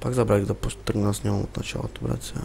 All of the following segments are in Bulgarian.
Пак забравих да тръгна с него от началото, брат сега.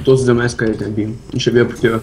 И то за мен скарите не бим. И ще бия по протива.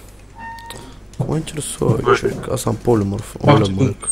Кого интересува, човек? Аз съм полиморф. Олемърк.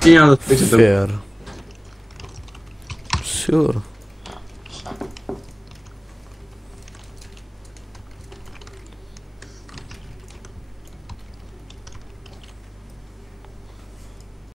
Ти няма да се да. Фер. Сигурно.